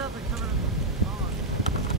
yourself and coming